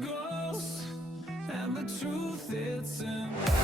Ghost, and the truth it's in.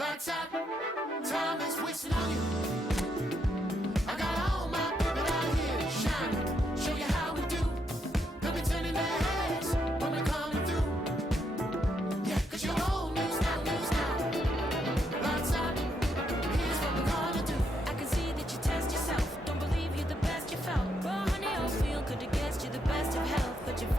Lights out, time is wasting on you.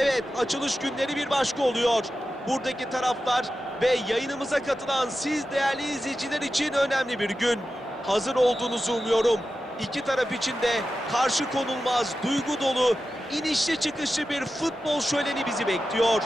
Evet, açılış günleri bir başka oluyor. Buradaki taraftar ve yayınımıza katılan siz değerli izleyiciler için önemli bir gün. Hazır olduğunuzu umuyorum. İki taraf için de karşı konulmaz, duygu dolu, inişli çıkışlı bir futbol şöleni bizi bekliyor.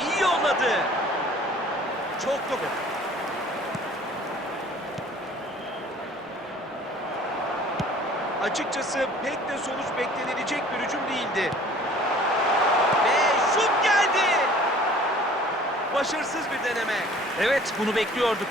İyi yolladı. Çok doğru. Açıkçası pek de sonuç beklenilecek bir hücum değildi. Ve şut geldi. Başarısız bir deneme. Evet, bunu bekliyorduk.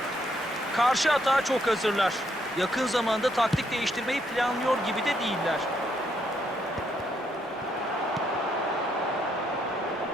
Karşı atağa çok hazırlar. Yakın zamanda taktik değiştirmeyi planlıyor gibi de değiller.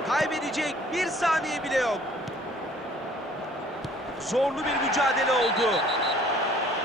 Kaybedecek bir saniye bile yok. Zorlu bir mücadele oldu.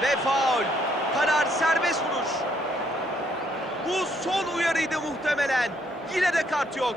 Ve faul. Karar serbest vuruş. Bu son uyarıydı muhtemelen. Yine de kart yok.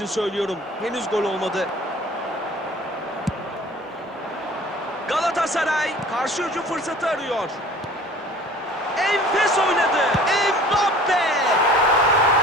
İçin söylüyorum. Henüz gol olmadı. Galatasaray karşı hücum fırsatı arıyor. Enfes oynadı. Mbappe!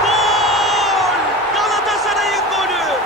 Gol! Galatasaray'ın golü!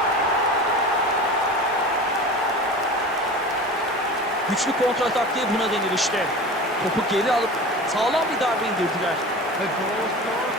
Güçlü kontra taktiği buna denir işte. Topu geri alıp sağlam bir darbe indirdiler. The goal scorer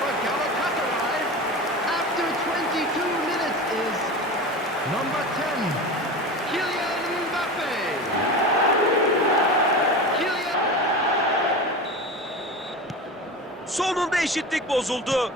Sonunda eşitlik bozuldu.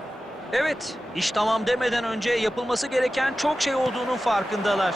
Evet, iş tamam demeden önce yapılması gereken çok şey olduğunun farkındalar.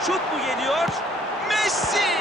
Şut mu geliyor? Messi!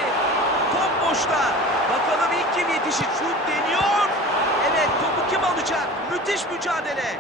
Top boşta. Bakalım ilk kim yetişir? Şut deniyor. Evet topu kim alacak? Müthiş mücadele.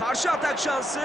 Karşı atak şansı.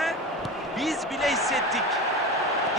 Biz bile hissettik.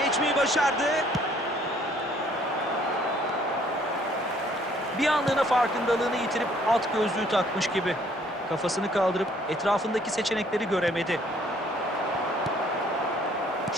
Geçmeyi başardı. Bir anlığına farkındalığını yitirip at gözlüğü takmış gibi. Kafasını kaldırıp etrafındaki seçenekleri göremedi.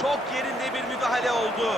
Çok yerinde bir müdahale oldu.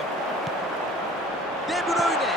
De Bruyne.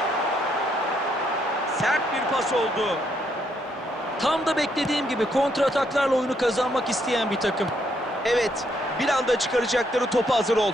Sert bir pas oldu. Tam da beklediğim gibi kontra ataklarla oyunu kazanmak isteyen bir takım. Evet, bir anda çıkaracakları topa hazır ol.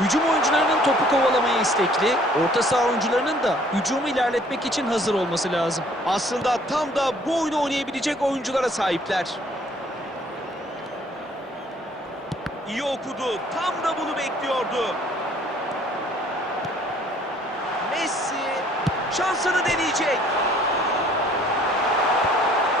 Hücum oyuncularının topu kovalamaya istekli, orta saha oyuncularının da hücumu ilerletmek için hazır olması lazım. Aslında tam da bu oyunu oynayabilecek oyunculara sahipler. İyi okudu. Tam da bunu bekliyordu. Messi şansını deneyecek.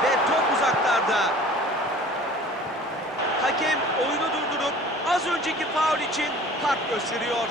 Ve top uzaklarda. az önceki faul için kart gösteriyor.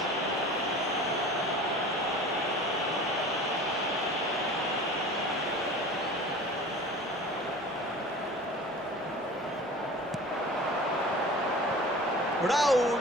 Raul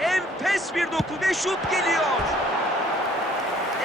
enfes bir doku ve şut geliyor.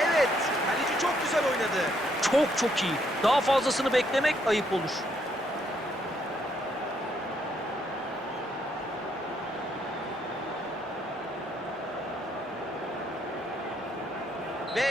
Evet, kaleci çok güzel oynadı. Çok çok iyi. Daha fazlasını beklemek ayıp olur.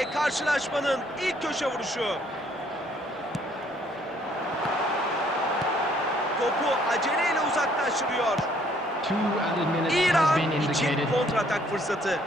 Ve karşılaşmanın ilk köşe vuruşu. Topu aceleyle uzaklaştırıyor. İran için kontratak fırsatı.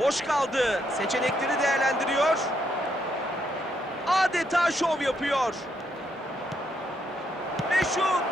Boş kaldı. Seçenekleri değerlendiriyor. Adeta şov yapıyor. Ve şut.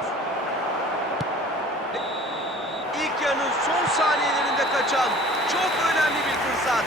İlk yarının son saniyelerinde kaçan çok önemli bir fırsat.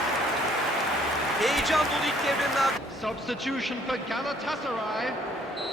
Heyecan dolu ilk ardından Substitution for Galatasaray.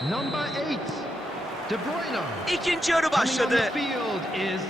Number eight, De Bruyne. ikinci yarı başladı. the field is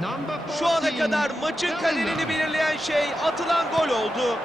number 14, Şu ana kadar maçın kaderini belirleyen şey atılan gol oldu.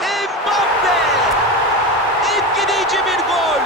Mbappe! Etkileyici bir gol.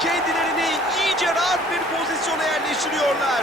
Kendilerini iyice rahat bir pozisyona yerleştiriyorlar.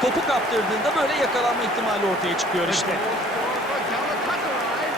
Topu kaptırdığında böyle yakalanma ihtimali ortaya çıkıyor işte. goal scorer for Galatasaray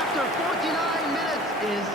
after 49 minutes is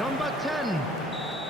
number 10,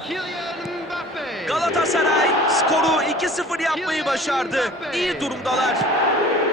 Kylian Mbappe. Galatasaray skoru 2-0 yapmayı başardı. İyi durumdalar.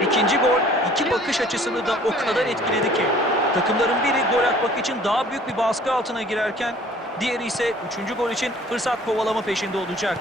İkinci gol iki bakış açısını da o kadar etkiledi ki. Takımların biri gol atmak için daha büyük bir baskı altına girerken diğeri ise üçüncü gol için fırsat kovalama peşinde olacak.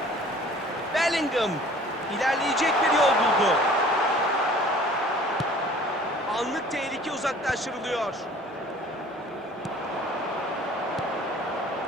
Bellingham ilerleyecek bir yol buldu. Anlık tehlike uzaklaştırılıyor.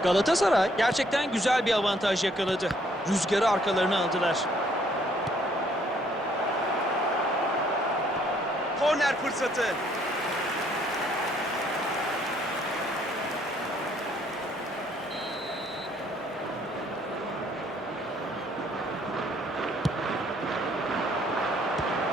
Galatasaray gerçekten güzel bir avantaj yakaladı. Rüzgarı arkalarına aldılar. Korner fırsatı.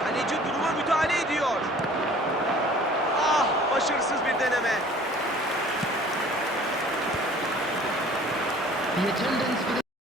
Kaleci duruma müdahale ediyor. Ah başarısız bir deneme.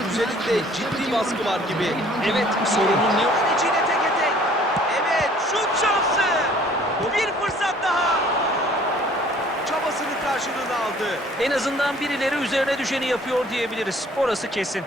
İs ciddi baskı var gibi. 71,898. Evet sorunun ne? Kaleciyle teke tek. Evet şut şansı. Bir fırsat daha. Çabasının karşılığını aldı. En azından birileri üzerine düşeni yapıyor diyebiliriz. Orası kesin.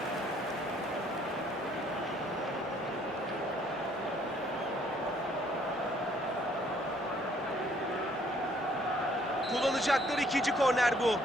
İkinci korner bu.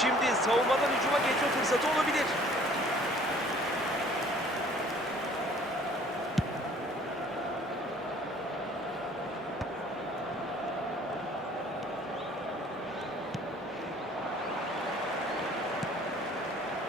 Şimdi savunmadan hücuma geçme fırsatı olabilir.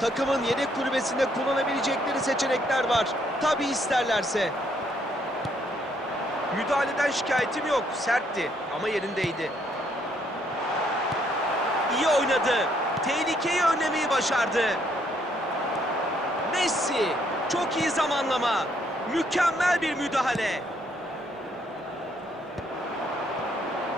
Takımın yedek kulübesinde kullanabilecekleri seçenekler var. Tabi isterlerse. Müdahaleden şikayetim yok. Sertti ama yerindeydi. İyi oynadı. Tehlikeyi önlemeyi başardı. Messi. Çok iyi zamanlama. Mükemmel bir müdahale.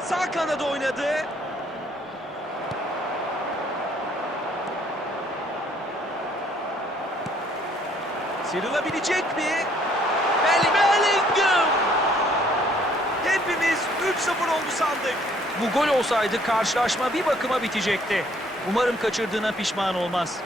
Sağ kanada oynadı. Sıyrılabilecek mi? Hepimiz 3-0 oldu sandık. Bu gol olsaydı karşılaşma bir bakıma bitecekti. Umarım kaçırdığına pişman olmaz.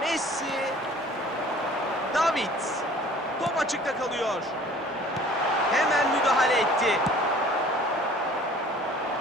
Messi. David. Top açıkta kalıyor. Hemen müdahale etti.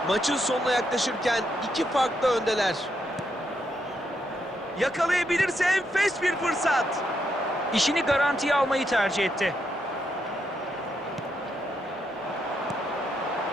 Maçın sonuna yaklaşırken iki farklı öndeler. Yakalayabilirse enfes bir fırsat. İşini garantiye almayı tercih etti.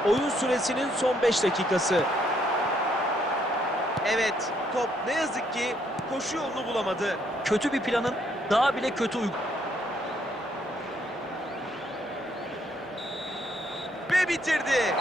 Oyun süresinin son 5 dakikası. Evet, top ne yazık ki koşu yolunu bulamadı. Kötü bir planın daha bile kötü uygu. Ve bitirdi.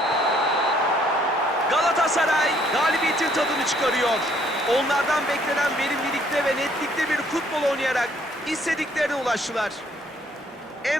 Galatasaray galibiyetin tadını çıkarıyor. Onlardan beklenen verimlilikte ve netlikte bir futbol oynayarak istediklerine ulaştılar.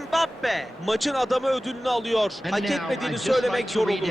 Mbappe maçın adamı ödülünü alıyor. And Hak etmediğini söylemek zor olur.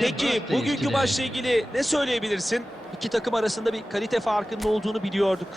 Peki bugünkü maçla ilgili ne söyleyebilirsin? İki takım arasında bir kalite farkının olduğunu biliyorduk.